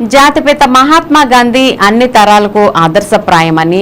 జాతిపిత మహాత్మా గాంధీ అన్ని తరాలకు ఆదర్శప్రాయమని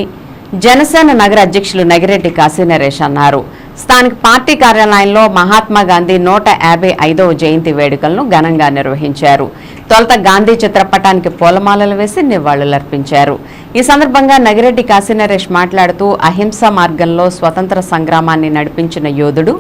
జనసేన నగర అధ్యక్షులు నగిరెడ్డి కాశీనరేష్ అన్నారు. స్థానిక పార్టీ కార్యాలయంలో మహాత్మా గాంధీ నూట యాభై ఐదవ జయంతి వేడుకలను ఘనంగా నిర్వహించారు. తొలత గాంధీ చిత్రపటానికి పూలమాలలు వేసి నివాళులర్పించారు. ఈ సందర్భంగా నగిరెడ్డి కాశీనరేష్ మాట్లాడుతూ అహింస మార్గంలో స్వతంత్ర సంగ్రామాన్ని నడిపించిన యోధుడు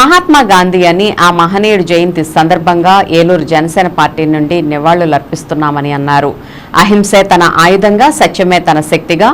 మహాత్మా గాంధీ అని ఆ మహనీయుడు జయంతి సందర్భంగా ఏలూరు జనసేన పార్టీ నుండి నివాళులర్పిస్తున్నామని అన్నారు. అహింసే తన ఆయుధంగా సత్యమే తన శక్తిగా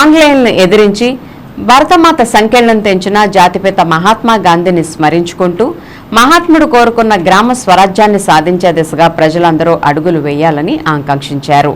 ఆంగ్లేయులను ఎదిరించి భరతమాత సంఖ్యలను తెంచిన జాతిపిత మహాత్మా గాంధీని స్మరించుకుంటూ మహాత్ముడు కోరుకున్న గ్రామ స్వరాజ్యాన్ని సాధించే దిశగా ప్రజలందరూ అడుగులు వేయాలని ఆకాంక్షించారు.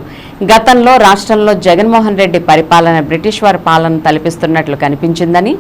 గతంలో రాష్ట్రంలో జగన్మోహన్ రెడ్డి పరిపాలన బ్రిటిష్ వారి పాలన తలపిస్తున్నట్లు కనిపించిందని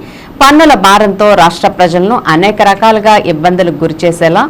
పన్నుల భారంతో రాష్ట్ర ప్రజలను అనేక రకాలుగా ఇబ్బందులకు గురిచేసేలా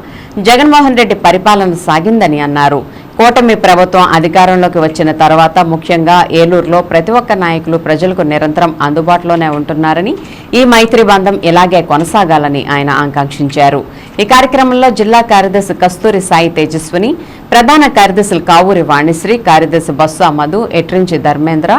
జగన్మోహన్ రెడ్డి పరిపాలన సాగిందని అన్నారు. కూటమి ప్రభుత్వం అధికారంలోకి వచ్చిన తర్వాత ముఖ్యంగా ఏలూరులో ప్రతి ఒక్క నాయకులు ప్రజలకు నిరంతరం అందుబాటులోనే ఉంటున్నారని ఈ మైత్రి బంధం ఇలాగే కొనసాగాలని ఆయన ఆకాంక్షించారు. ఈ కార్యక్రమంలో జిల్లా కార్యదర్శి కస్తూరి సాయి తేజస్విని ప్రధాన కార్యదర్శులు కావూరి వాణిశ్రీ కార్యదర్శి బస్సు మధు ఎట్రించి ధర్మేంద్ర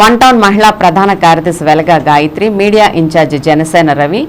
వన్ టౌన్ మహిళా ప్రధాన కార్యదర్శి వెలగ గాయత్రి మీడియా ఇన్ఛార్జి జనసేన రవి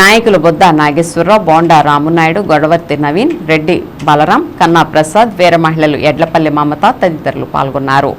నాయకులు బుద్ధ నాగేశ్వరరావు బోండా రామునాయుడు గొడవర్తి నవీన్ రెడ్డి బలరాం కన్నా ప్రసాద్ వీర మహిళలు ఎడ్లపల్లి మమత తదితరులు పాల్గొన్నారు.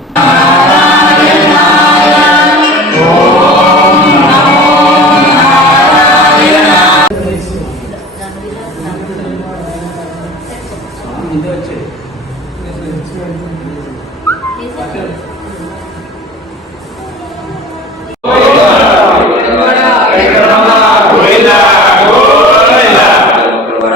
నేడు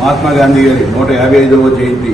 మహాత్మా గాంధీ గారి నూట యాభై ఐదవ జయంతి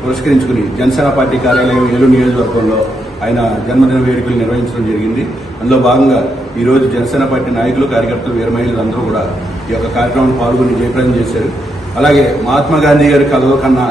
పురస్కరించుకుని జనసేన పార్టీ కార్యాలయం ఏలూరు నియోజకవర్గంలో ఆయన జన్మదిన వేడుకలు నిర్వహించడం జరిగింది. అందులో భాగంగా ఈరోజు జనసేన పార్టీ నాయకులు కార్యకర్తలు వీర అందరూ కూడా ఈ యొక్క కార్యక్రమంలో పాల్గొని జయప్రదం చేశారు. అలాగే మహాత్మా గాంధీ గారి కలవ కన్నా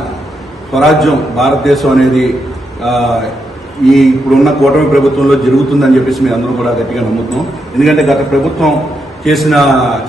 స్వరాజ్యం భారతదేశం అనేది ఈ ఇప్పుడున్న కూటమి ప్రభుత్వంలో జరుగుతుందని చెప్పేసి మేము అందరూ కూడా గట్టిగా నమ్ముతున్నాం. ఎందుకంటే గత ప్రభుత్వం చేసిన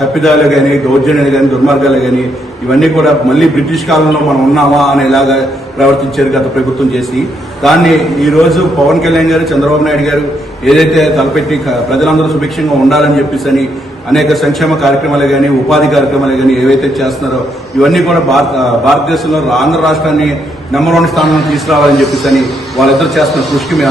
తప్పిదాలు కానీ దౌర్జన్యాలు కానీ దుర్మార్గాలు కానీ ఇవన్నీ కూడా మళ్ళీ బ్రిటిష్ కాలంలో మనం ఉన్నామా అనేలాగా ప్రవర్తించారు గత ప్రభుత్వం చేసి. దాన్ని ఈరోజు పవన్ కళ్యాణ్ గారు చంద్రబాబు నాయుడు గారు ఏదైతే తలపెట్టి ప్రజలందరూ సుభిక్షంగా ఉండాలని చెప్పేసి అని అనేక సంక్షేమ కార్యక్రమాలు కానీ ఉపాధి కార్యక్రమాలు కానీ ఏవైతే చేస్తున్నారో ఇవన్నీ కూడా భారత భారతదేశంలో ఆంధ్ర రాష్ట్రాన్ని నెంబర్ వన్ స్థానంలో తీసుకురావాలని చెప్పేసి అని వాళ్ళిద్దరు చేస్తున్న కృషికి మేము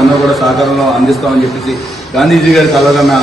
అందరూ కూడా సహకారంలో అందిస్తామని చెప్పేసి గాంధీజీ గారి కలగన్న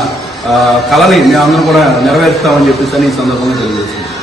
కళని మేమందరం కూడా నెరవేరుస్తామని చెప్పేసి అని ఈ సందర్భంగా తెలియజేస్తున్నాం.